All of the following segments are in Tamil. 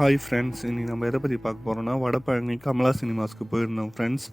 ஹாய் ஃப்ரெண்ட்ஸ் இன்றைக்கி நம்ம எதை பற்றி பார்க்க போகிறோன்னா வடபழனி கமலா சினிமாஸ்க்கு போயிருந்தோம் ஃப்ரெண்ட்ஸ்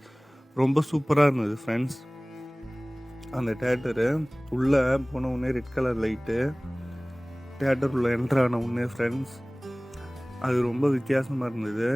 ரொம்ப சூப்பராக இருந்தது ஃப்ரெண்ட்ஸ் அந்த தேட்டரு உள்ளே போன உடனே ரெட் கலர் லைட்டு தேட்டர் உள்ள என்ட்ரு ஆன உடனே ஃப்ரெண்ட்ஸ் அது ரொம்ப வித்தியாசமாக இருந்தது.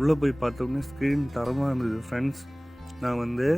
உள்ளே போய் பார்த்த உடனே ஸ்க்ரீன் தரமாக இருந்தது ஃப்ரெண்ட்ஸ் நான் வந்து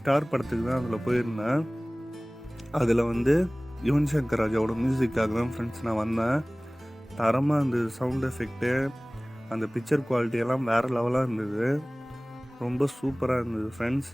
ஸ்டார் படத்துக்கு தான் அதில் போயிருந்தேன். அதில் வந்து யுவன் சங்கர் ராஜாவோட மியூசிக்காக தான் ஃப்ரெண்ட்ஸ் நான் வந்தேன். தரமாக இருந்தது சவுண்ட் எஃபெக்ட்டு அந்த பிக்சர் குவாலிட்டி எல்லாம் வேறு லெவலாக இருந்தது. ரொம்ப சூப்பராக இருந்தது ஃப்ரெண்ட்ஸ்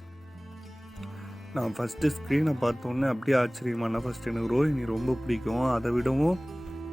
நான் ஃபஸ்ட்டு ஸ்க்ரீனை பார்த்தோன்னே அப்படியே ஆச்சரியமான ஃபஸ்ட் எனக்கு ரோஹினி ரொம்ப பிடிக்கும். அதை விடவும்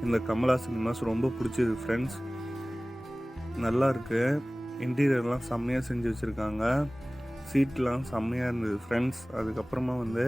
இந்த கமலா சினிமாஸ் ரொம்ப பிடிச்சது ஃப்ரெண்ட்ஸ் நல்லா இருக்கு. இன்டீரியர்லாம் செம்மையாக செஞ்சு வச்சுருக்காங்க. சீட்லாம் செம்மையாக இருந்தது ஃப்ரெண்ட்ஸ் அதுக்கப்புறமா வந்து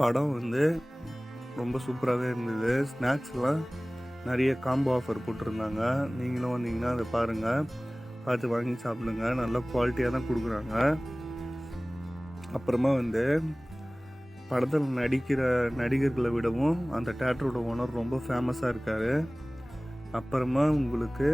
படம் வந்து ரொம்ப சூப்பராகவே இருந்தது. ஸ்நாக்ஸ்லாம் நிறைய காம்போ ஆஃபர் போட்டிருந்தாங்க. நீங்களும் வந்தீங்கன்னா அதை பாருங்கள் பார்த்து வாங்கி சாப்பிடுங்க. நல்ல குவாலிட்டியாக தான் கொடுக்குறாங்க. அப்புறமா வந்து படத்தில் நடிக்கிற நடிகர்களை விடவும் அந்த தேட்டரோட ஓனர் ரொம்ப ஃபேமஸாக இருக்கார். அப்புறமா உங்களுக்கு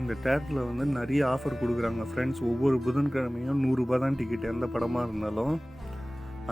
இந்த தேட்டரில் வந்து நிறைய ஆஃபர் கொடுக்குறாங்க. ஃப்ரெண்ட்ஸ் ஒவ்வொரு புதன்கிழமையும் நூறுரூபா தான் டிக்கெட் எந்த படமாக இருந்தாலும்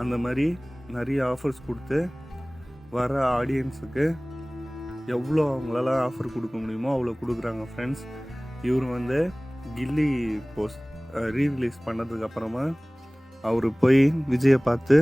அந்த மாதிரி நிறைய ஆஃபர்ஸ் கொடுத்து வர ஆடியன்ஸுக்கு எவ்வளோ அவங்களால ஆஃபர் கொடுக்க முடியுமோ அவ்வளோ கொடுக்குறாங்க ஃப்ரெண்ட்ஸ் இவர் வந்து கில்லி போஸ்ட் ரீரிலீஸ் பண்ணதுக்கு அப்புறமா அவர் போய் விஜயை பார்த்து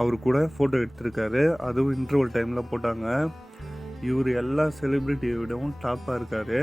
அவர் கூட ஃபோட்டோ எடுத்திருக்காரு. அதுவும் இன்டர்வல் டைமில் போட்டாங்க. இவர் எல்லா செலிப்ரிட்டியை விடவும் டாப்பாக இருக்கார்.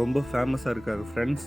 ரொம்ப ஃபேமஸாக இருக்கார் ஃப்ரெண்ட்ஸ்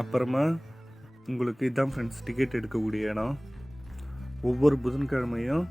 அப்புறமா உங்களுக்கு இதான் ஃப்ரெண்ட்ஸ் டிக்கெட் எடுக்கக்கூடிய இடம். ஒவ்வொரு புதன்கிழமையும்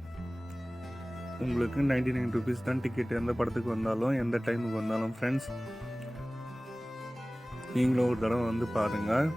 உங்களுக்கு நைன்டி நைன் ருபீஸ் தான் டிக்கெட் எந்த படத்துக்கு வந்தாலும் எந்த டைமுக்கு வந்தாலும் ஃப்ரெண்ட்ஸ் நீங்களும் ஒரு தடவை வந்து பாருங்கள்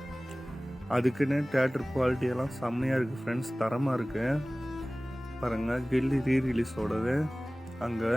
அதுக்குன்னு தேட்டர் குவாலிட்டியெல்லாம் செம்மையாக இருக்குது ஃப்ரெண்ட்ஸ் தரமாக இருக்குது பாருங்கள் கில்லி ரீ ரிலீஸோடது அங்கே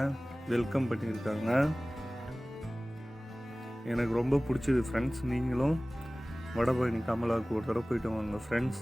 வெல்கம் பண்ணியிருக்காங்க. எனக்கு ரொம்ப பிடிச்சது ஃப்ரெண்ட்ஸ் நீங்களும் வடபழனி கமலாவுக்கு ஒரு தடவை போயிட்டு வாங்க ஃப்ரெண்ட்ஸ்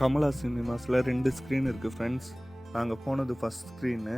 கமலா சினிமாஸில் ரெண்டு ஸ்க்ரீன் இருக்குது ஃப்ரெண்ட்ஸ் நாங்கள் போனது ஃபஸ்ட் ஸ்க்ரீனு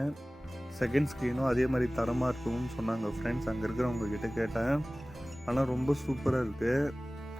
செகண்ட் ஸ்க்ரீனும் அதே மாதிரி தரமாக இருக்கும்னு சொன்னாங்க ஃப்ரெண்ட்ஸ் அங்கே இருக்கிறவங்க கிட்ட கேட்டேன். ஆனால் ரொம்ப சூப்பராக இருக்குது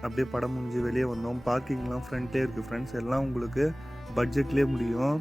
அப்படியே படம் முடிஞ்சு வெளியே வந்தோம். பார்க்கிங்லாம் ஃப்ரண்ட்டே இருக்குது ஃப்ரெண்ட்ஸ் எல்லாம் உங்களுக்கு பட்ஜெட்லேயே முடியும்.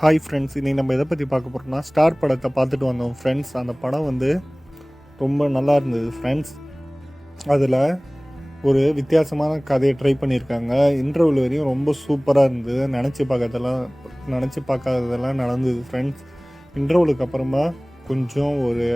ஹாய் ஃப்ரெண்ட்ஸ் இன்றைக்கி நம்ம எதை பற்றி பார்க்க போகிறோம்னா ஸ்டார் படத்தை பார்த்துட்டு வந்தோம் ஃப்ரெண்ட்ஸ் அந்த படம் வந்து ரொம்ப நல்லா இருந்தது ஃப்ரெண்ட்ஸ் அதில் ஒரு வித்தியாசமான கதையை ட்ரை பண்ணியிருக்காங்க. இன்டர்வல் வரையும் ரொம்ப சூப்பராக இருந்தது. நினச்சி பார்க்கறதெல்லாம் நினச்சி பார்க்காததெல்லாம் நடந்தது ஃப்ரெண்ட்ஸ் இன்டர்வியூலுக்கு அப்புறமா கொஞ்சம் ஒரு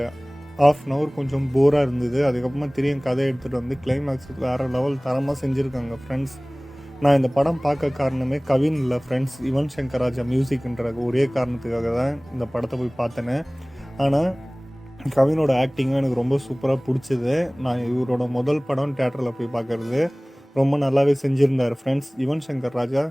ஆஃப் அன் ஹவர் கொஞ்சம் போராக இருந்தது. அதுக்கப்புறமா தெரியும் கதை எடுத்துகிட்டு வந்து கிளைமேக்ஸ் வேறு லெவல் தரமாக செஞ்சுருக்காங்க ஃப்ரெண்ட்ஸ் நான் இந்த படம் பார்க்க காரணமே கவின் இல்லை ஃப்ரெண்ட்ஸ் யுவன் சங்கர் ராஜா மியூசிக்ன்ற ஒரே காரணத்துக்காக தான் இந்த படத்தை போய் பார்த்தேனே. ஆனால் கவினோட ஆக்டிங்கும் எனக்கு ரொம்ப சூப்பராக பிடிச்சது. நான் இவரோட முதல் படம் தேட்டரில் போய் பார்க்கறது. ரொம்ப நல்லாவே செஞ்சுருந்தார் ஃப்ரெண்ட்ஸ் யுவன் சங்கர் ராஜா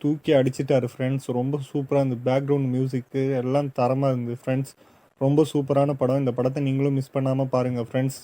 தூக்கி அடிச்சிட்டார் ஃப்ரெண்ட்ஸ் ரொம்ப சூப்பராக இருந்தது பேக்ரவுண்ட் மியூசிக்கு எல்லாம் தரமாக இருந்தது ஃப்ரெண்ட்ஸ் ரொம்ப சூப்பரான படம். இந்த படத்தை நீங்களும் மிஸ் பண்ணாமல் பாருங்கள் ஃப்ரெண்ட்ஸ்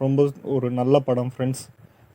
ரொம்ப ஒரு நல்ல படம் ஃப்ரெண்ட்ஸ்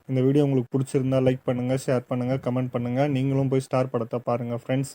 இந்த வீடியோ உங்களுக்கு பிடிச்சிருந்தா லைக் பண்ணுங்கள் ஷேர் பண்ணுங்கள் கமெண்ட் பண்ணுங்கள் நீங்களும் போய் ஸ்டார் படத்தை பாருங்கள் ஃப்ரெண்ட்ஸ்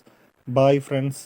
பாய் ஃப்ரெண்ட்ஸ்